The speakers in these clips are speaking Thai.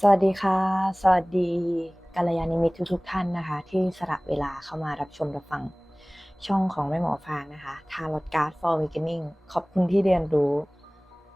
สวัสดีค่ะ สวัสดีกัลยาณมิตรทุกๆท่านนะคะ ที่สละเวลาเข้ามารับชมรับฟังช่องของแม่หมอฟางนะคะทารอตการ์ด for awakening ขอบคุณที่เรียนรู้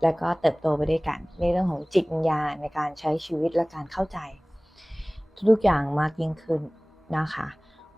และก็เติบโตไปด้วยกัน ในเรื่องของจิตวิญญาณในการใช้ชีวิตและการเข้าใจ ทุกๆอย่างมากยิ่งขึ้นนะคะ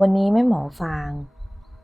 วันนี้แม่หมอฟาง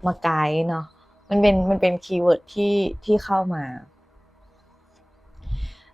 มาไกด์เนาะมันเป็นมันเป็นคีย์เวิร์ดที่ที่เข้ามา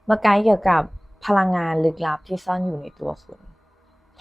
มาไกด์เกี่ยวกับ พลังงานลึกลับที่ซ่อนอยู่ในตัวคุณ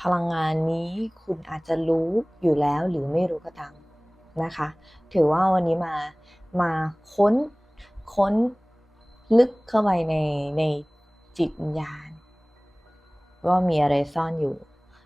พลังงานนี้คุณอาจจะรู้อยู่แล้วหรือไม่รู้ก็ตามนะคะ ถือว่าวันนี้มามาค้นค้นลึกเข้าไปในในจิตวิญญาณว่ามีอะไรซ่อนอยู่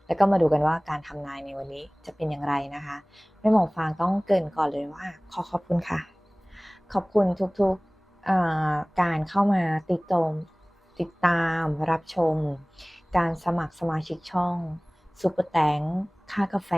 แล้วก็มาดูกันว่าการทำนายในวันนี้จะเป็นอย่างไรนะคะแม่หมอฟางต้องเกินก่อนเลยว่า ขอขอบคุณค่ะ ขอบคุณทุกๆการเข้ามาติดตาม ติดตามรับชม การสมัครสมาชิกช่องซุปเปอร์แตงค่ากาแฟ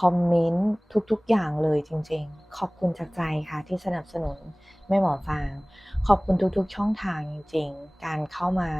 คอมเมนต์ทุกๆอย่างเลยจริงๆ ขอบคุณจากใจค่ะที่สนับสนุนแม่หมอฟาง ขอบคุณทุกๆช่องทางจริงๆ การเข้ามา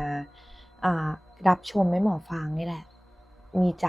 อ่ารับชมแม่หมอฟางนี่แหละ มีใจ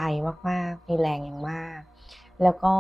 มากๆ มีแรงอย่างมาก แล้วก็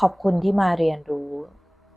ขอบคุณที่มาเรียนรู้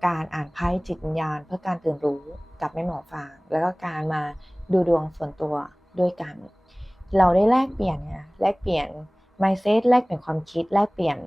การอ่านไพ่จิตวิญญาณ เพื่อการตื่นรู้กับแม่หมอฟาง แล้วก็การมาดูดวงส่วนตัวด้วยกัน เราได้แลกเปลี่ยนไงแลกเปลี่ยน mindset แลกเปลี่ยนความคิด แลกเปลี่ยน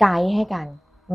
ไกด์ให้กัน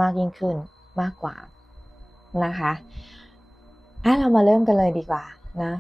มากยิ่งขึ้นมากกว่านะคะอะเรามาเริ่มกันเลยดีกว่านะ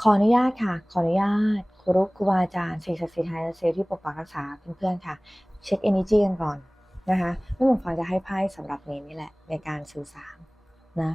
ขออนุญาตค่ะ ขออนุญาตครูรุครูบาอาจารย์สิ่งศักดิ์สิทธิ์ไทยเซลที่ปกปักรักษาเพื่อนๆค่ะ เช็ค energy กันก่อน นะคะไม่หมดฟังจะให้ไพ่สำหรับเนนี่แหละในการสื่อสารนะ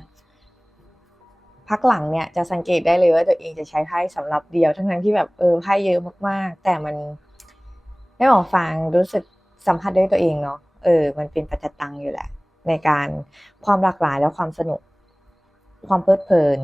พักหลังเนี่ยจะสังเกตได้เลยว่าตัวเองจะใช้ไพ่สำหรับเดียว ทั้งนั้นที่แบบเออไพ่เยอะมากๆ แต่มันไม่หมอฟังรู้สึกสัมผัสด้วยตัวเองเนาะเออ มันเป็นปัจจตังอยู่แหละ ในการความหลากหลายและความสนุก ความเพลิดเพลิน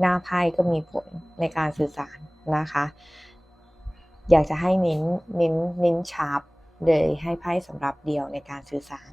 หน้าไพ่ก็มีผลในการสื่อสารนะคะ อยากจะให้เน้นเน้นเน้นชาร์ป เลยให้ไพ่สำหรับเดียวในการสื่อสาร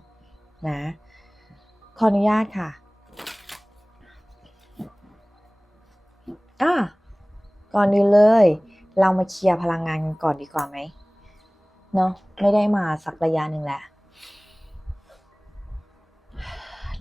นะขออนุญาตค่ะอะก่อนอื่นเลย เรามาเคลียร์พลังงานกันก่อนดีกว่าไหมเนาะไม่ได้มาสักระยะหนึ่งแหละ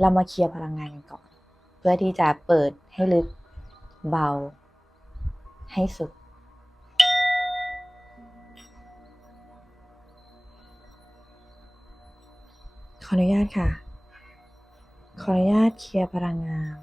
เรามาเคลียร์พลังงานกันก่อน เพื่อที่จะเปิดให้ลึกเบาให้สุด ออนุญาตค่ะ ขออนุญาตเคลียร์พลังงาน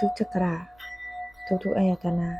ทุกๆจักระทุกๆอายตนะ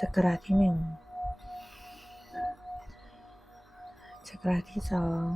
จักระที่หนึ่งจักระที่สอง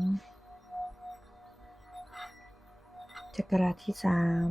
จักระที่สาม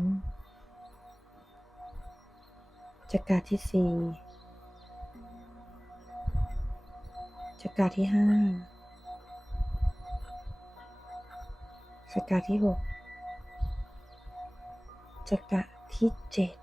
จักระที่สี่ จักระที่ห้าจักระที่หกจักระที่เจ็ด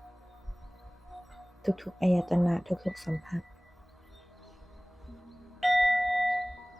ทุกๆอายตนะทุกๆสัมผัส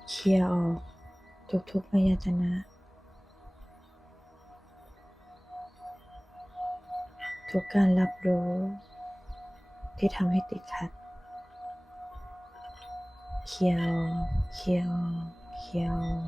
เคลียร์ออกทุกๆอายตนะทุกการรับรู้ที่ทำให้ติดขัด เคลียร์ออกเคลียร์ออกเคลียร์ออก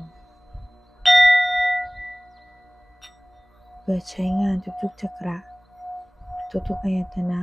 เปิดใช้งานทุกๆจักระ ทุกๆอายตนะ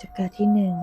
จักระที่หนึ่ง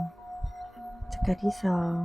จักระที่สอง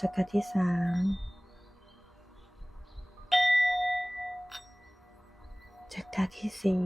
จักระที่สามจักระที่สี่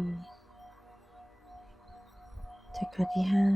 จักระที่ห้า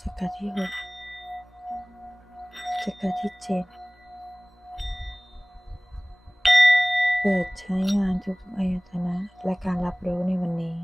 จักระที่หกจักระที่เจ็ดเปิดใช้งานทุกๆอายตนะและการรับรู้ในวันนี้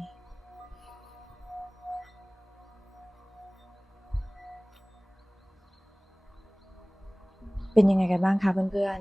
เป็นยังไงกันบ้างคะเพื่อน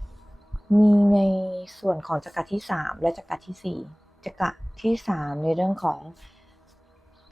ๆ มีในส่วนของจักระที่สามและจักระที่สี่จักระที่สามในเรื่องของ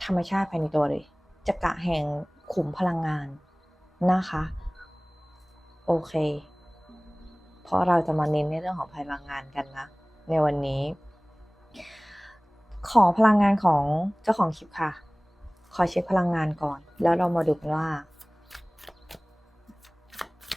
ธรรมชาติภายในตัวเลยจักระแห่งขุมพลังงานนะคะ โอเค เพราะเราจะมาเน้นในเรื่องของพลังงานกันนะ ในวันนี้ ขอพลังงานของเจ้าของคลิปค่ะ ขอเช็คพลังงานก่อน แล้วเรามาดูกันว่า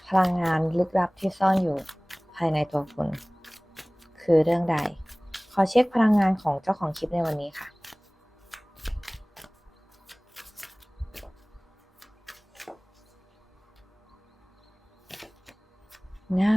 พลังงานลึกลับที่ซ่อนอยู่ภายในตัวคุณ คือเรื่องใด ขอเช็คพลังงานของเจ้าของคลิปในวันนี้ค่ะ no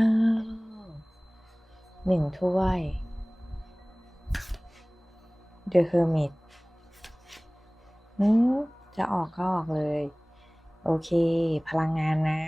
หนึ่งถ้วย The Hermit อืมจะออกก็ออกเลย โอเค พลังงานนะ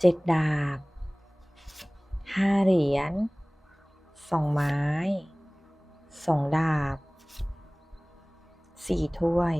เจ็ดดาบห้าเหรียญสองไม้สองดาบสี่ถ้วย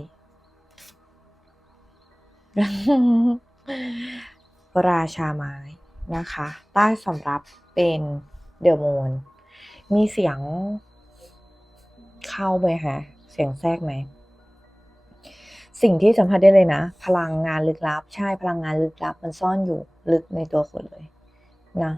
ราชาไม้นะคะ ใต้สำรับเป็นเดอะมูนมีเสียงเข้าไหมคะเสียงแทรกไหม สิ่งที่สัมผัสได้เลยนะ พลังงานลึกลับ ใช่พลังงานลึกลับ มันซ่อนอยู่ลึกในตัวคุณเลยนะ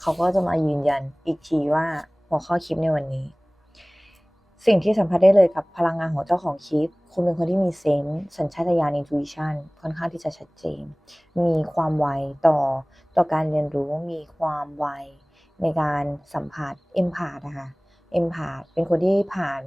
เขาก็จะมายืนยันอีกทีว่าหัวข้อคลิปในวันนี้ สิ่งที่สัมผัสได้เลยกับพลังงานของเจ้าของคลิป คุณเป็นคนที่มีเซนส์สัญชาตญาณ intuition ค่อนข้างที่จะชัดเจน มีความไวต่อต่อการเรียนรู้ มีความไวในการสัมผัส empath นะคะ empath เป็นคนที่ผ่าน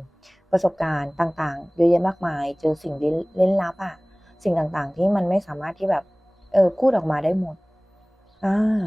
ประสบการณ์ต่างๆ เยอะแยะมากมาย เจอสิ่งเล่นลับอะสิ่งต่างๆ ที่มันไม่สามารถที่แบบเออพูดออกมาได้หมดอ่า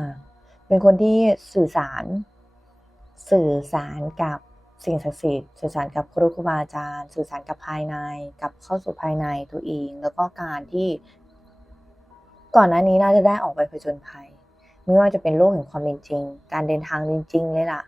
เป็นคนที่สื่อสาร สื่อสารกับ สิ่งศักดิ์สิทธิ์สื่อสารกับครูครูบาอาจารย์ สื่อสารกับภายใน กับเข้าสู่ภายในตัวเอง แล้วก็การที่ก่อนหน้านี้น่าจะได้ออกไปผจญภัย ไม่ว่าจะเป็นโลกแห่งความเป็นจริง การเดินทางจริงๆเลยล่ะ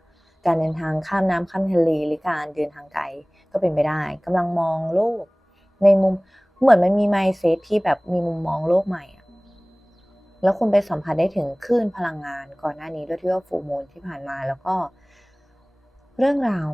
การเดินทางข้ามน้ำข้ามทะเลหรือการเดินทางไกลก็เป็นไปได้กำลังมองโลก ในมุมเหมือนมันมีไมเซตที่แบบมีมุมมองโลกใหม่อะแล้วคุณไปสัมผัสได้ถึงคลื่นพลังงานก่อนหน้านี้ด้วยที่ว่าฟูมูลที่ผ่านมาแล้วก็ เรื่องราว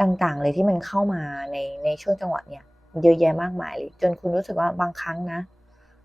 ต่างๆ เลยที่มันเข้ามาในในช่วงจังหวะเนี่ยเยอะแยะมากมายเลยจนคุณรู้สึกว่าบางครั้งนะ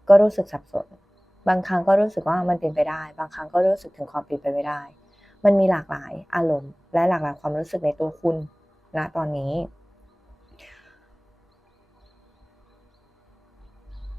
ก็รู้สึกสับสน บางครั้งก็รู้สึกว่ามันเป็นไปได้ บางครั้งก็รู้สึกถึงความเป็นไปไม่ได้ มันมีหลากหลายอารมณ์ และหลากหลายความรู้สึกในตัวคุณณตอนนี้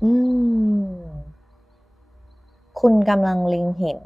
อืม คุณกำลังล็งเห็น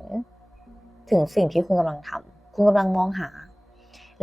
ถึงสิ่งที่คุณกำลังทำคุณกำลังมองหา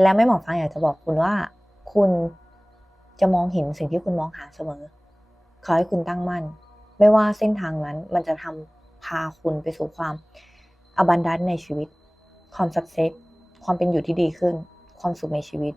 และไม่หมอฟังอยากจะบอกคุณว่า คุณจะมองเห็นสิ่งที่คุณมองหาเสมอ ขอให้คุณตั้งมั่น ไม่ว่าเส้นทางนั้นมันจะทำพาคุณไปสู่ความอบันดันในชีวิต ความสักเซสความเป็นอยู่ที่ดีขึ้น ความสุขในชีวิต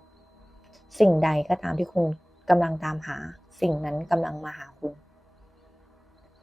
สิ่งใดก็ตามที่คุณกำลังตามหา สิ่งนั้นกำลังมาหาคุณ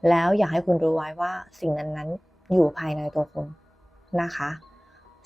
แล้วอยากให้คุณรู้ไว้ว่าสิ่งนั้นนั้นอยู่ภายในตัวคุณนะคะ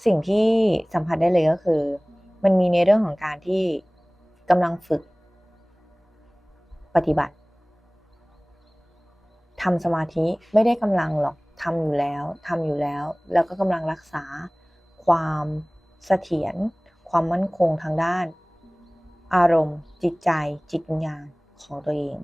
สิ่งที่สัมผัสได้เลยก็คือ มันมีในเรื่องของการที่กำลังฝึก ปฏิบัติทำสมาธิไม่ได้กำลังหรอกทำอยู่แล้วทำอยู่แล้ว แล้วก็กำลังรักษาความเสถียรความมั่นคงทางด้าน อารมณ์ จิตใจ จิตวิญญาณของตัวเอง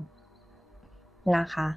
นะคะ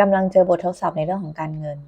กำลังเจอบททดสอบในเรื่องของการเงิน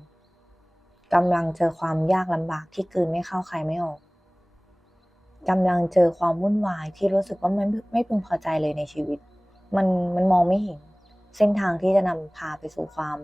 กำลังเจอความยากลำบากที่กืนไม่เข้าใครไม่ออก กำลังเจอความวุ่นวายที่รู้สึกว่ามันไม่พึงพอใจเลยในชีวิต มันมันมองไม่เห็น เส้นทางที่จะนำพาไปสู่ความ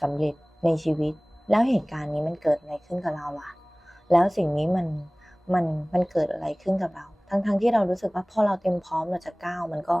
สำเร็จในชีวิต แล้วเหตุการณ์นี้มันเกิดอะไรขึ้นกับเราอะแล้วสิ่งนี้มันมันมันเกิดอะไรขึ้นกับเรา ทั้งทั้งที่เรารู้สึกว่าพอเราเต็มพร้อมเราจะก้าวมันก็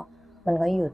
มันก็หยุด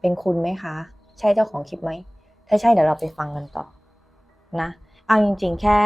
เป็นคุณไหมคะ ใช่เจ้าของคลิปไหม ถ้าใช่เดี๋ยวเราไปฟังกันต่อ นะเอาจริง ๆ แค่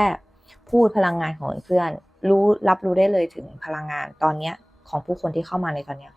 พูดพลังงานของเพื่อน รู้รับรู้ได้เลยถึงพลังงานตอนเนี้ย ของผู้คนที่เข้ามาในตอนเนี้ย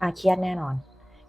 อาเครียดแน่นอน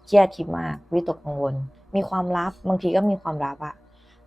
เครียดคิดมากวิตกกังวล มีความลับ บางทีก็มีความลับอะ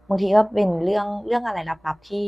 บางทีก็เป็นเรื่องเรื่องอะไรลับๆที่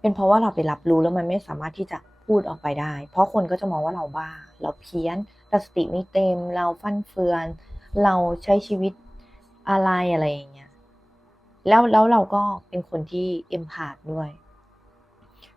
เป็นเพราะว่าเราไปรับรู้แล้วมันไม่สามารถที่จะพูดออกไปได้ เพราะคนก็จะมองว่าเราบ้า เราเพี้ยนเราสติไม่เต็ม เราฟั่นเฟือน เราใช้ชีวิตอะไรอะไรอย่างเงี้ยแล้วแล้วเราก็เป็นคนที่เอ็มพาดด้วย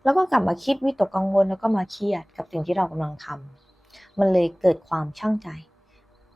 แล้วก็กลับมาคิดวิตกกังวลแล้วก็มาเครียดกับสิ่งที่เรากำลังทำมันเลยเกิดความช่างใจ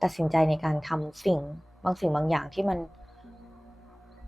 ตัดสินใจในการทำสิ่งบางสิ่งบางอย่างที่มัน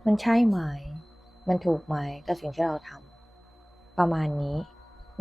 มันใช่ไหม มันถูกไหมกับสิ่งที่เราทำประมาณนี้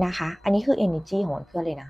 นะคะ อันนี้คือ energy ของเพื่อนเลยนะ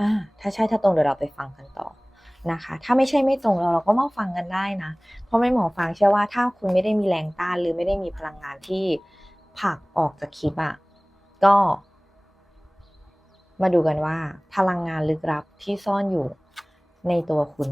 อ่าถ้าใช่ถ้าตรงเดี๋ยวเราไปฟังกันต่อนะคะ ถ้าไม่ใช่ไม่ตรงเราเราก็มาฟังกันได้นะ เพราะไม่หมอฟังเชื่อว่าถ้าคุณไม่ได้มีแรงต้านหรือไม่ได้มีพลังงานที่ผลักออกจากคลิปอะ ก็ มาดูกันว่า พลังงานลึกลับที่ซ่อนอยู่ในตัวคุณ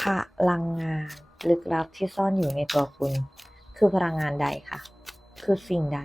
พลังงานลึกลับที่ซ่อนอยู่ในตัวคุณ คือพลังงานใดคะคือสิ่งใด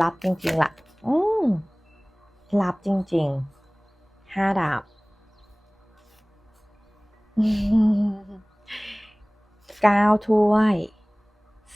ลับจริงๆล่ะ อืมลับจริงๆห้าดาบเก้าถ้วย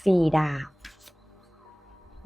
สี่ดาบ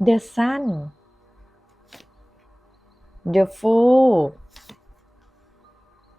The Sun The Fool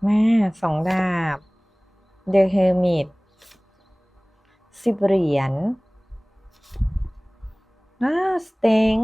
แม่สองดาบ The Hermit สิบเหรียญอ่าสเต็ง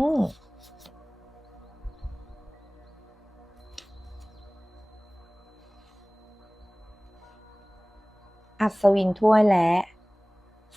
อัศวินถ้วยและ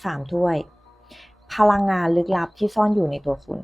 สามถ้วย พลังงานลึกลับที่ซ่อนอยู่ในตัวคุณ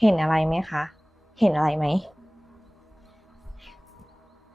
เห็นอะไรไหมคะ เห็นอะไรไหม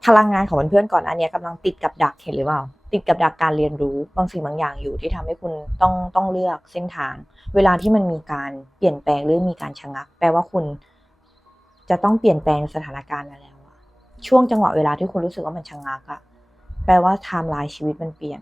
พลังงานของเพื่อนๆก่อนอันเนี้ยกำลังติดกับดักเห็นหรือเปล่า ติดกับดักการเรียนรู้บางสิ่งบางอย่างอยู่ที่ทำให้คุณต้องต้องเลือกเส้นทาง เวลาที่มันมีการเปลี่ยนแปลงหรือมีการชะงัก แปลว่าคุณ จะต้องเปลี่ยนแปลงสถานการณ์มาแล้วช่วงจังหวะเวลาที่คุณรู้สึกว่ามันชะงักอะแปลว่าไทม์ไลน์ชีวิตมันเปลี่ยน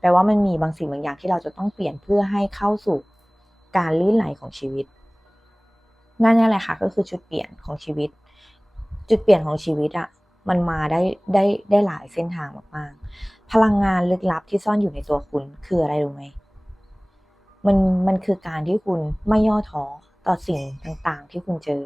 แปลว่ามันมีบางสิ่งบางอย่างที่เราจะต้องเปลี่ยนเพื่อให้เข้าสู่การลื่นไหลของชีวิต นั่นนี่แหละค่ะ ก็คือจุดเปลี่ยนของชีวิต จุดเปลี่ยนของชีวิตอะมันมาได้ได้ได้หลายเส้นทางมากๆ พลังงานลึกลับที่ซ่อนอยู่ในตัวคุณคืออะไรรู้ไหมมันมันคือการที่คุณไม่ย่อท้อต่อสิ่งต่างๆ ที่คุณเจอ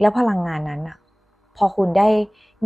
แล้วพลังงานนั้นอะพอคุณได้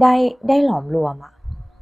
ได้ได้หลอมรวมอะ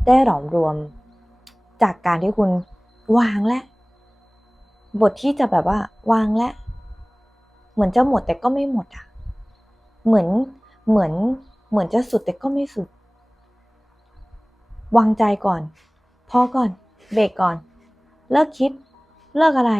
ได้หลอมรวมจากการที่คุณวางและ บทที่จะแบบว่าวางและ เหมือนจะหมดแต่ก็ไม่หมดอะ เหมือนเหมือนเหมือนจะสุดแต่ก็ไม่สุด วางใจก่อนพอก่อน เบรกก่อน เลิกคิด เลิกอะไร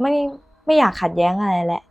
ไม่ไม่อยากขัดแย้งอะไรแหละ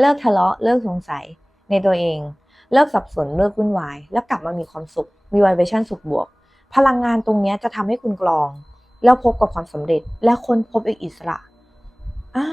เลิกทะเลาะเลิกสงสัยในตัวเอง เลิกสับสนเลิกวุ่นวาย แล้วกลับมามีความสุข มี vibration สุขบวก พลังงานตรงนี้จะทำให้คุณกรอง แล้วพบกับความสำเร็จ และคนพบอีกอิสระอ่า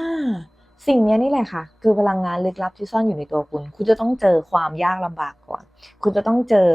สิ่งเนี้ยนี่แหละค่ะ คือพลังงานลึกลับที่ซ่อนอยู่ในตัวคุณ คุณจะต้องเจอความยากลำบากก่อน คุณจะต้องเจอ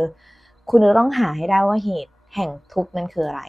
คุณจะต้องหาให้ได้ว่าเหตุแห่งทุกข์นั้นคืออะไร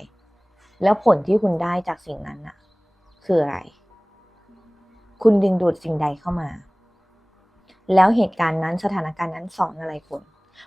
แล้วผลที่คุณได้จากสิ่งนั้นน่ะ คืออะไร คุณดึงดูดสิ่งใดเข้ามา แล้วเหตุการณ์นั้นสถานการณ์นั้นสอนอะไรคุณ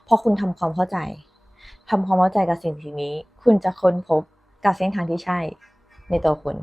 พอคุณทำความเข้าใจทำความเข้าใจกับสิ่งสิ่งนี้ คุณจะค้นพบกับเส้นทางที่ใช่ในตัวคุณ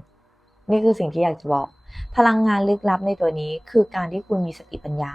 นี่คือสิ่งที่อยากจะบอก พลังงานลึกลับในตัวนี้คือการที่คุณมีสติปัญญา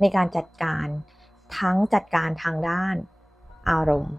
ในการจัดการทั้งจัดการทางด้าน อารมณ์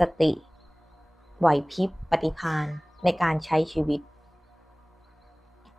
สติไหวพริบปฏิภาณในการใช้ชีวิต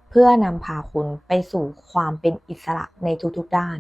เพื่อนำพาคุณไปสู่ความเป็นอิสระในทุกๆด้าน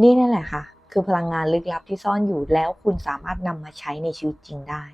นี่นั่นแหละค่ะ คือพลังงานลึกลับที่ซ่อนอยู่แล้วคุณสามารถนำมาใช้ในชีวิตจริงได้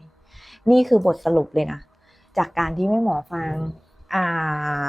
นี่คือบทสรุปเลยนะ จากการที่แม่หมอฟังอ่า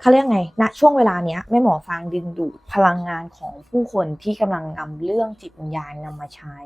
เขาเรียกไงณช่วงเวลาเนี้ยแม่หมอฟังดึงดูดพลังงานของผู้คนที่กำลังนำเรื่องจิตวิญญาณนำมาใช้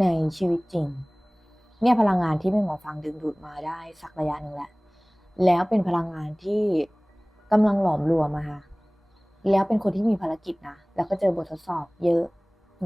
ในชีวิตจริง เนี่ยพลังงานที่แม่หมอฟังดึงดูดมาได้สักระยะหนึ่งแหละแล้วเป็นพลังงานที่กำลังหลอมรวมมาค่ะแล้วเป็นคนที่มีภารกิจนะ แล้วก็เจอบททดสอบเยอะ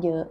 เยอะ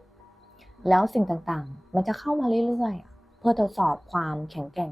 แล้วสิ่งต่างๆ มันจะเข้ามาเรื่อยๆ เพื่อทดสอบความแข็งแกร่ง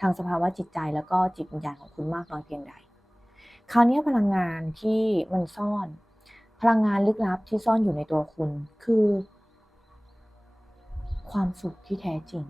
ทางสภาวะจิตใจแล้วก็จิตวิญญาณของคุณมากน้อยเพียงใด คราวนี้พลังงานที่มันซ่อน พลังงานลึกลับที่ซ่อนอยู่ในตัวคุณคือ ความสุขที่แท้จริง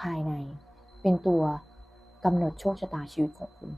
ภายใน เป็นตัวกำหนดโชคชะตาชีวิตของคุณ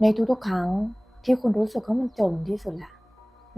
ในทุกๆครั้งที่คุณรู้สึกว่ามันจมที่สุดละ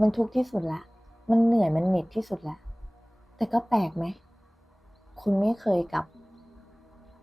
มันทุกข์ที่สุดละ มันเหนื่อยมันเหน็ดที่สุดละ แต่ก็แปลกไหม คุณไม่เคยกลับ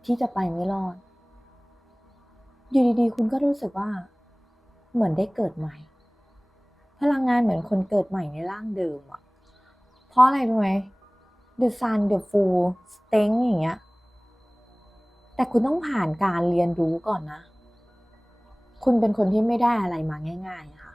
ที่จะไปไม่รอด อยู่ดีๆ คุณก็รู้สึกว่า เหมือนได้เกิดใหม่ พลังงานเหมือนคนเกิดใหม่ในร่างเดิมอะเพราะอะไรรู้ไหม The Sun The Fool Sting อย่างเงี้ย แต่คุณต้องผ่านการเรียนรู้ก่อนนะ คุณเป็นคนที่ไม่ได้อะไรมาง่ายๆค่ะ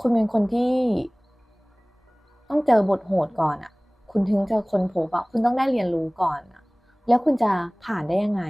คุณเป็นคนที่ ต้องเจอบทโหดก่อนอะคุณถึงจะค้นพบอะคุณต้องได้เรียนรู้ก่อนอะแล้วคุณจะผ่านได้ยังไง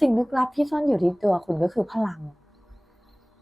สิ่งลึกลับที่ซ่อนอยู่ที่ตัวคุณก็คือพลัง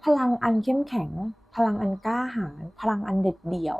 พลังอันเข้มแข็ง พลังอันกล้าหาญพลังอันเด็ดเดี่ยว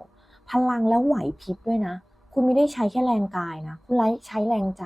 พลังแล้วไหวพริบด้วยนะ คุณไม่ได้ใช้แค่แรงกายนะ คุณใช้แรงใจ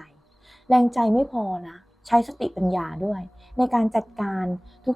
แรงใจไม่พอนะ ใช้สติปัญญาด้วย ในการจัดการ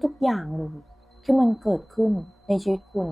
ทุกๆอย่างเลยที่มันเกิดขึ้นในชีวิตคุณ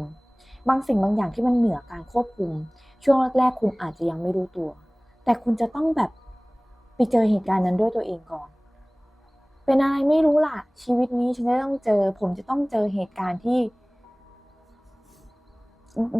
บางสิ่งบางอย่างที่มันเหนือการควบคุม ช่วงแรกๆคุณอาจจะยังไม่รู้ตัว แต่คุณจะต้องแบบไปเจอเหตุการณ์นั้นด้วยตัวเองก่อน เป็นอะไรไม่รู้ล่ะ ชีวิตนี้ฉันจะต้องเจอ ผมจะต้องเจอเหตุการณ์ที่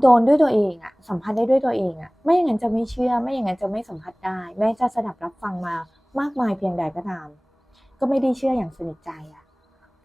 โดนด้วยตัวเองอะสัมผัสได้ด้วยตัวเองอะไม่อย่างนั้นจะไม่เชื่อ ไม่อย่างนั้นจะไม่สัมผัสได้ แม้จะสดับรับฟังมามากมายเพียงใดก็ตาม ก็ไม่ได้เชื่ออย่างสนิทใจอะ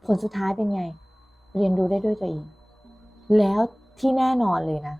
ผลสุดท้ายเป็นไง เรียนรู้ได้ด้วยตัวเอง แล้วที่แน่นอนเลยนะ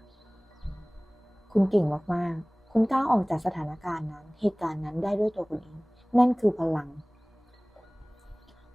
คุณเก่งมากๆ คุณก้าวออกจากสถานการณ์นั้น เหตุการณ์นั้นได้ด้วยตัวคุณเอง นั่นคือพลัง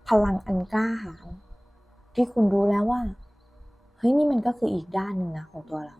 พลังอันกล้าหาญที่คุณรู้แล้วว่า เฮ้ยนี่มันก็คืออีกด้านหนึ่งนะของตัวเรา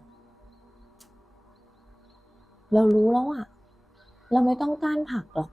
เรารู้แล้วอะเราไม่ต้องต้านผักหรอก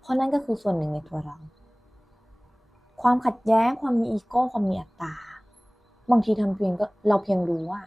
เพราะนั่นก็คือส่วนหนึ่งในตัวเรา ความขัดแย้งความมีอีโก้ความมีอัตตา บางทีทำเพียงก็เราเพียงรู้ว่า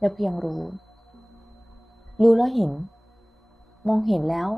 เราเพียงรู้ รู้แล้วเห็น มองเห็นแล้ว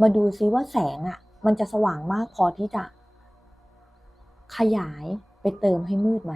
มาดูซิว่าแสงอะมันจะสว่างมากพอที่จะ ขยายไปเติมให้มืดไหม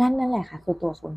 นั่นนั่นแหละค่ะ คือตัวคุณ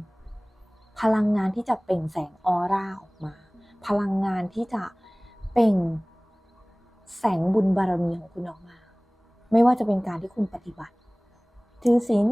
พลังงานที่จะเปล่งแสงออร่าออกมา พลังงานที่จะเปล่งแสงบุญบารมีของคุณออกมา ไม่ว่าจะเป็นการที่คุณปฏิบัติ ถือศีล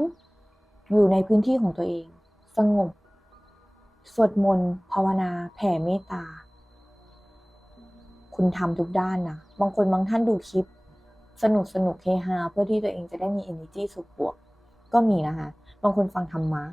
อยู่ในพื้นที่ของตัวเอง สงบ สวดมนต์ภาวนา แผ่เมตตา คุณทำทุกด้านนะ บางคนบางท่านดูคลิป สนุกสนุกเฮฮาเพื่อที่ตัวเองจะได้มี energy สุขบวก ก็มีนะคะ บางคนฟังธรรมะ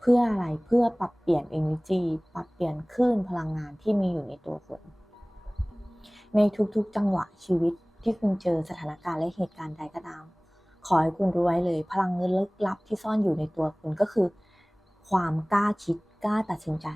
เพื่ออะไรเพื่อปรับเปลี่ยน energy ปรับเปลี่ยนคลื่นพลังงานที่มีอยู่ในตัวคุณในทุกๆ จังหวะชีวิตที่คุณเจอสถานการณ์และเหตุการณ์ใดก็ตาม ขอให้คุณรู้ไว้เลย พลังเงินลึกลับที่ซ่อนอยู่ในตัวคุณก็คือ ความกล้าคิดกล้าตัดสินใจ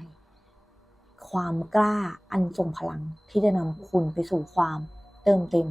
ความกล้าอันทรงพลังที่จะนำคุณไปสู่ความ เติมเต็ม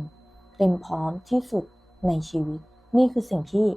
เต็มพร้อมที่สุดในชีวิต นี่คือสิ่งที่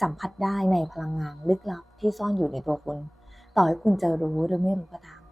สัมผัสได้ในพลังงานลึกลับที่ซ่อนอยู่ในตัวคุณ ต่อให้คุณจะรู้หรือไม่รู้ก็ตาม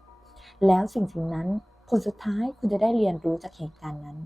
แล้วสิ่งสิ่งนั้นผลสุดท้ายคุณจะได้เรียนรู้จากเหตุการณ์นั้น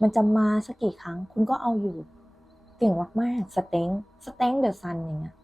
มันจะมาสักกี่ครั้งคุณก็เอาอยู่ เก่งมากๆสเต็งสเต็งเดอะซันอย่างเงี้ย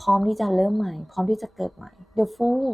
พร้อมที่จะเริ่มใหม่ พร้อมที่จะเกิดใหม่ The Fool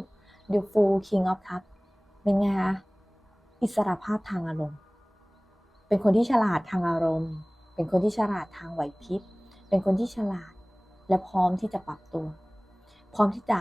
The Fool King of Cup เป็นไงคะอิสระภาพทางอารมณ์ เป็นคนที่ฉลาดทางอารมณ์ เป็นคนที่ฉลาดทางไหวพริบ เป็นคนที่ฉลาดและพร้อมที่จะปรับตัว พร้อมที่จะ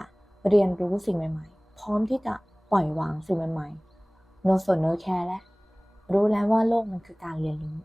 เรียนรู้สิ่งใหม่ๆ พร้อมที่จะปล่อยวางสิ่งใหม่ๆ no สน no care และ รู้แล้วว่าโลกมันคือการเรียนรู้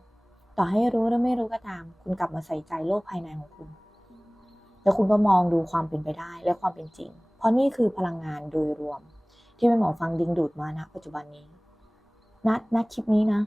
ต่อให้รู้หรือไม่รู้ก็ตาม คุณกลับมาใส่ใจโลกภายในของคุณ แล้วคุณก็มองดูความเป็นไปได้และความเป็นจริง เพราะนี่คือพลังงานโดยรวม ที่แม่หมอฟังดึงดูดมาณปัจจุบันนี้ณณคลิปนี้นะ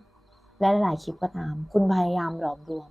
และหลายคลิปก็ตาม คุณพยายามหลอมรวม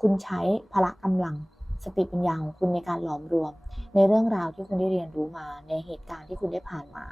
คุณใช้พละกำลังสติปัญญาของคุณในการหลอมรวม ในเรื่องราวที่คุณได้เรียนรู้มาในเหตุการณ์ที่คุณได้ผ่านมา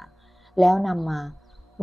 แล้วนำมา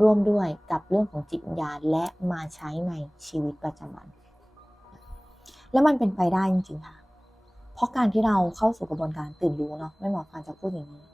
ร่วมด้วยกับเรื่องของจิตวิญญาณและมาใช้ในชีวิตประจำวัน แล้วมันเป็นไปได้จริงๆค่ะ เพราะการที่เราเข้าสู่กระบวนการตื่นรู้เนาะไม่เหมอฟันจะพูดอย่างนี้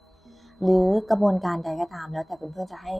หรือกระบวนการใดก็ตามแล้วแต่เพื่อนๆจะให้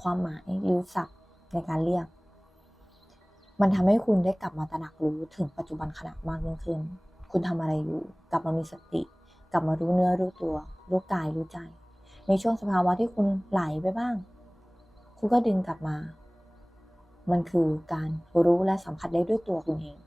ความหมายหรือศัพท์ในการเรียก มันทำให้คุณได้กลับมาตระหนักรู้ถึงปัจจุบันขณะมากยิ่งขึ้น คุณทำอะไรอยู่ กลับมามีสติ กลับมารู้เนื้อรู้ตัว รู้กายรู้ใจ ในช่วงสภาวะที่คุณไหลไปบ้าง คุณก็ดึงกลับมา มันคือการรู้และสัมผัสได้ด้วยตัวคุณเอง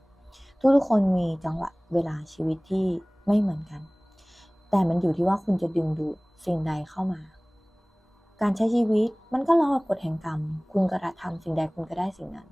ทุกๆคนมีจังหวะเวลาชีวิตที่ไม่เหมือนกัน แต่มันอยู่ที่ว่าคุณจะดึงดูดสิ่งใดเข้ามาการใช้ชีวิตมันก็รอกฎแห่งกรรม คุณกระทำสิ่งใดคุณก็ได้สิ่งนั้น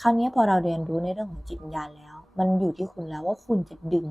คราวนี้พอเราเรียนรู้ในเรื่องของจิตวิญญาณแล้ว มันอยู่ที่คุณแล้วว่าคุณจะดึง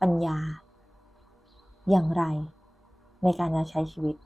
ปัญญา อย่างไร ในการจะใช้ชีวิต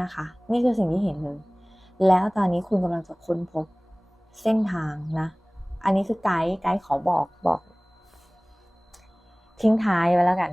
นะคะ นี่คือสิ่งที่เห็นเลย แล้วตอนนี้คุณกำลังจะค้นพบเส้นทางนะ อันนี้คือไกด์ไกด์ขอบอกบอก ทิ้งท้ายไว้แล้วกัน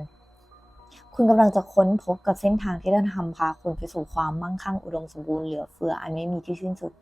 คุณกำลังจะค้นพบกับเส้นทางที่จะทำพาคุณไปสู่ความมั่งคั่งอุดมสมบูรณ์เหลือเฟือ อันไม่มีที่สิ้นสุด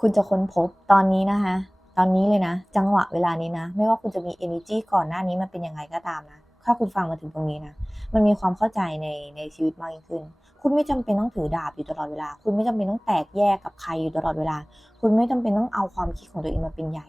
คุณจะค้นพบตอนนี้นะคะ ตอนนี้เลยนะ จังหวะเวลานี้นะ ไม่ว่าคุณจะมี energy ก่อนหน้านี้มันเป็นยังไงก็ตามนะ ถ้าคุณฟังมาถึงตรงนี้นะ มันมีความเข้าใจในในชีวิตมากยิ่งขึ้น คุณไม่จำเป็นต้องถือดาบอยู่ตลอดเวลา คุณไม่จำเป็นต้องแตกแยกกับใครอยู่ตลอดเวลา คุณไม่จำเป็นต้องเอาความคิดของตัวเองมาเป็นใหญ่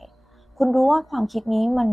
คุณรู้ว่าความคิดนี้มัน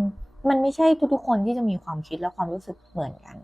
มันไม่ใช่ทุกๆคนที่จะมีความคิดและความรู้สึกเหมือนกัน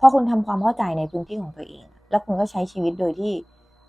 พอคุณทำความเข้าใจในพื้นที่ของตัวเอง แล้วคุณก็ใช้ชีวิตโดยที่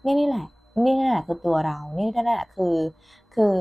นี่นี่แหละ นี่นี่แหละคือตัวเรา นี่นี่แหละคือ คือ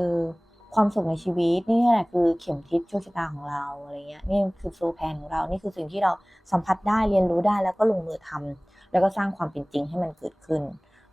ความสุขในชีวิตนี่นี่แหละคือเข็มทิศโชคชะตาของเราอะไรเงี้ย นี่คือโฟล์แพนของเรา นี่คือสิ่งที่เราสัมผัสได้เรียนรู้ได้แล้วก็ลงมือทำแล้วก็สร้างความเป็นจริงให้มันเกิดขึ้น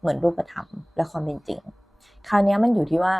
เหมือนรูปธรรมและความเป็นจริง คราวนี้มันอยู่ที่ว่า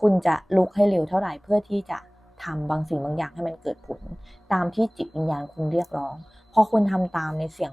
คุณจะลุกให้เร็วเท่าไหร่เพื่อที่จะทำบางสิ่งบางอย่างให้มันเกิดผล ตามที่จิตวิญญาณคุณเรียกร้อง พอคุณทำตามในเสียง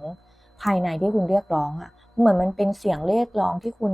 ภายในที่คุณเรียกร้องอะ เหมือนมันเป็นเสียงเรียกร้องที่คุณ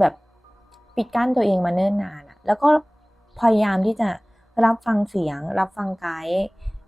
แบบปิดกั้นตัวเองมาเนิ่นนานอะ่ะแล้วก็พยายามที่จะรับฟังเสียง รับฟังไกด์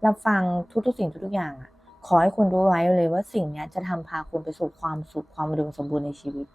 รับฟังทุกๆสิ่งทุกๆอย่างอะ่ะขอให้คุณรู้ไว้เลยว่าสิ่งนี้จะทำพาคุณไปสู่ความสุขความอุดมสมบูรณ์ในชีวิต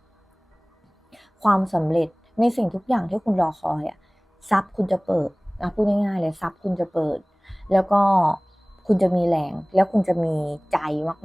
ความสำเร็จในสิ่งทุกอย่างที่คุณรอคอยอะทรัพย์คุณจะเปิดนะพูดง่ายๆเลยทรัพย์คุณจะเปิด แล้วก็คุณจะมีแรงแล้วคุณจะมีใจ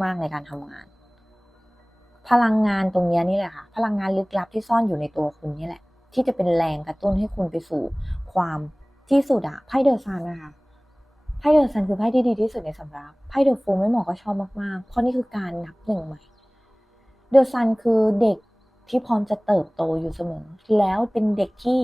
มากๆในการทำงาน พลังงานตรงนี้นี่แหละค่ะ พลังงานลึกลับที่ซ่อนอยู่ในตัวคุณนี่แหละ ที่จะเป็นแรงกระตุ้นให้คุณไปสู่ความที่สุดอะไพ่เดอร์ซันนะคะไพ่เดอร์ซันคือไพ่ที่ดีที่สุดในสำรับไพ่เดอะฟูไม่เหมาะก็ชอบมากๆ เพราะนี่คือการนับหนึ่งใหม่เดอะซันคือเด็กที่พร้อมจะเติบโตอยู่เสมอ แล้วเป็นเด็กที่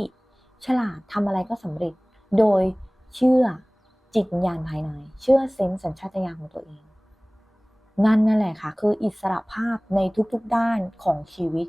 ฉลาดทำอะไรก็สำเร็จ โดยเชื่อจิตวิญญาณภายใน เชื่อเซนส์สัญชาตญาณของตัวเอง นั่นนั่นแหละค่ะ คืออิสระภาพในทุกๆด้านของชีวิต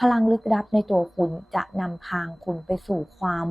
พลังลึกลับในตัวคุณจะนำพางคุณไปสู่ความ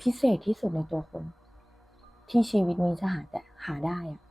พิเศษที่สุดในตัวคุณ ที่ชีวิตนี้จะหาแต่หาได้อะ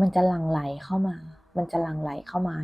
มันจะหลั่งไหลเข้ามา มันจะหลั่งไหลเข้ามา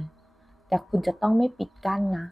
แต่คุณจะต้องไม่ปิดกั้นนะ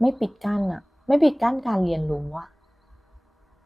ไม่ปิดกั้นอะไม่ปิดกั้นการเรียนรู้อะ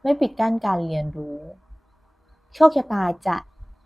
ไม่ปิดกั้นการเรียนรู้ โชคชะตาจะ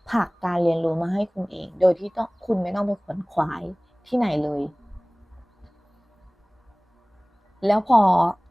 ผลักการเรียนรู้มาให้คุณเอง โดยที่ต้องคุณไม่ต้องไปขวนขวายที่ไหนเลย แล้วพอ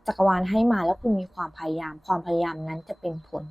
จักรวาลให้มาแล้วคุณมีความพยายาม ความพยายามนั้นจะเป็นผล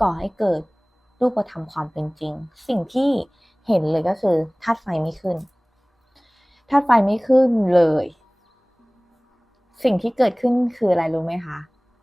ก่อให้เกิดรูปธรรมความเป็นจริง สิ่งที่เห็นเลยก็คือธาตุไฟไม่ขึ้นธาตุไฟไม่ขึ้นเลย สิ่งที่เกิดขึ้นคืออะไรรู้ไหมคะ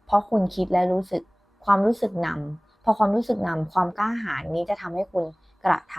เพราะคุณคิดและรู้สึกความรู้สึกนำ พอความรู้สึกนำความกล้าหาญนี้จะทำให้คุณกระท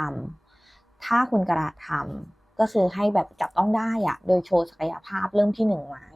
ำถ้าคุณกระทำก็คือให้แบบจับต้องได้อะโดยโชว์ศักยภาพเริ่มที่หนึ่งไว้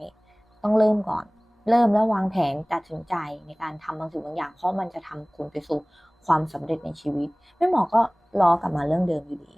ต้องเริ่มก่อน เริ่มแล้ววางแผนตัดสินใจในการทำบางสิ่งบางอย่าง เพราะมันจะทำคุณไปสู่ความสำเร็จในชีวิต ไม่หมอก็ล้อกลับมาเรื่องเดิมอยู่ดี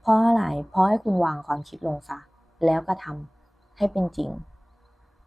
เพราะอะไร เพราะให้คุณวางความคิดลงซะแล้วก็ทำให้เป็นจริง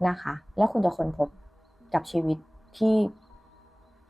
นะคะ แล้วคุณจะค้นพบกับชีวิตที่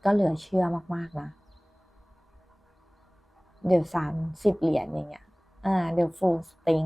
ก็เหลือเชื่อมากๆนะเดี๋ยวสามสิบเหรียญอย่างเงี้ย อ่า เดี๋ยวฟูลสติง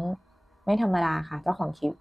ไม่ธรรมดาค่ะ เจ้าของคลิป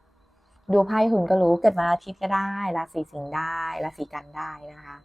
ดูไพ่คุณก็รู้เกิดมาอาทิตย์ก็ได้ราศีสิงห์ได้ราศีกันได้นะคะ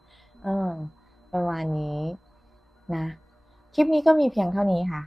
เออ ประมาณนี้นะ คลิปนี้ก็มีเพียงเท่านี้ค่ะ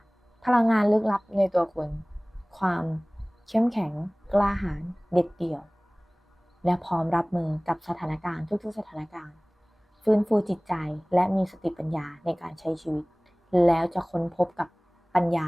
พลังงานลึกลับในตัวคุณ ความเข้มแข็งกล้าหาญเด็ดเดี่ยว และพร้อมรับมือกับสถานการณ์ทุกๆสถานการณ์ ฟื้นฟูจิตใจ และมีสติปัญญาในการใช้ชีวิต แล้วจะค้นพบกับปัญญา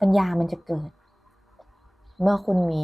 ปัญญามันจะเกิด เมื่อคุณมี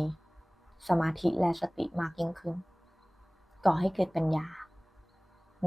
สมาธิและสติมากยิ่งขึ้น ก่อให้เกิดปัญญา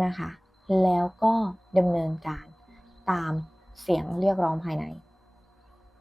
นะคะ แล้วก็ดำเนินการตามเสียงเรียกร้องภายใน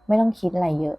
ไม่ต้องคิดอะไรเยอะ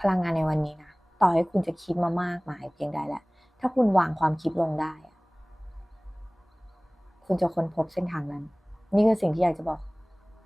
พลังงานในวันนี้นะ ต่อให้คุณจะคิดมามากมายเพียงใดแหละ ถ้าคุณวางความคิดลงได้ คุณจะค้นพบเส้นทางนั้น นี่คือสิ่งที่อยากจะบอก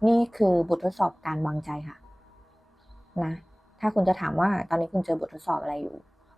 นี่คือบททดสอบการวางใจค่ะ นะ ถ้าคุณจะถามว่าตอนนี้คุณเจอบททดสอบอะไรอยู่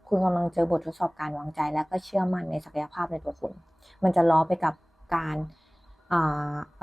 คุณกำลังเจอบททดสอบการวางใจ และก็เชื่อมั่นในศักยภาพในตัวคุณ มันจะล้อไปกับการ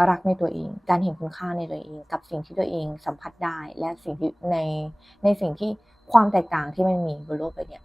รักในตัวเอง การเห็นคุณค่าในตัวเอง กับสิ่งที่ตัวเองสัมผัสได้ และสิ่งที่ในในสิ่งที่ความแตกต่างที่มันมีบนโลกใบนี้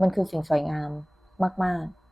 มันคือสิ่งสวยงามมาก ๆ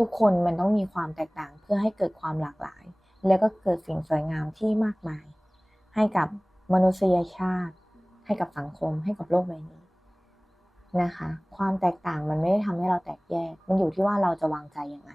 ทุกๆ คนมันต้องมีความแตกต่างเพื่อให้เกิดความหลากหลาย แล้วก็เกิดสิ่งสวยงามที่มากมาย ให้กับมนุษยชาติ ให้กับสังคม ให้กับโลกใบนี้นะคะ ความแตกต่างมันไม่ได้ทำให้เราแตกแยก มันอยู่ที่ว่าเราจะวางใจยังไง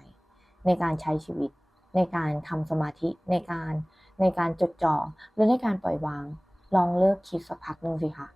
ในการใช้ชีวิต ในการทำสมาธิ ในการในการจดจ่อหรือในการปล่อยวาง ลองเลิกคิดสักพักหนึ่งสิคะ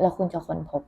แล้วคุณจะค้นพบ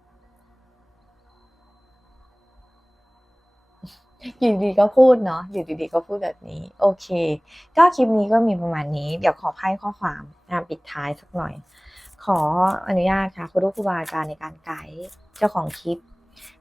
อยู่ดีๆก็พูดเนาะอยู่ดีๆก็พูดแบบนี้ โอเค ก็คลิปนี้ก็มีประมาณนี้ เดี๋ยวขอไพ่ข้อความนะปิดท้ายสักหน่อย ขออนุญาตค่ะคุณลูกครูบาอาจารย์ในการไกด์เจ้าของคลิป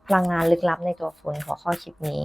พลังงานลึกลับในตัวคุณหัวข้อคลิปนี้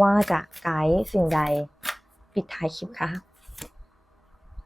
ว่าจะไกด์สิ่งใดปิดท้ายคลิปค่ะ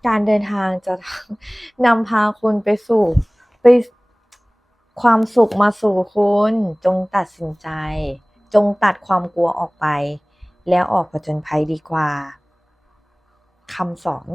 การเดินทางจะนำพาคุณไปสู่ไปความสุขมาสู่คุณจงตัดสินใจ จงตัดความกลัวออกไป แล้วออกผจญภัยดีกว่าคำสอน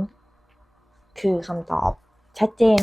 คือคำตอบชัดเจน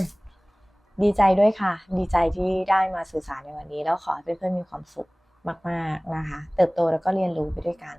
ดีใจด้วยค่ะ ดีใจที่ได้มาสื่อสารในวันนี้ แล้วขอให้เพื่อนๆมีความสุขมากๆนะคะ เติบโตแล้วก็เรียนรู้ไปด้วยกัน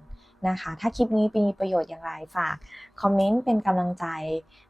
นะคะ ถ้าคลิปนี้มีประโยชน์อย่างไรฝากคอมเมนต์เป็นกำลังใจ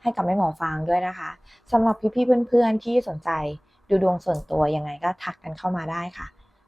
ให้กับแม่หมอฟางด้วยนะคะสำหรับพี่ๆเพื่อนๆที่สนใจดูดวงส่วนตัวยังไงก็ทักกันเข้ามาได้ค่ะ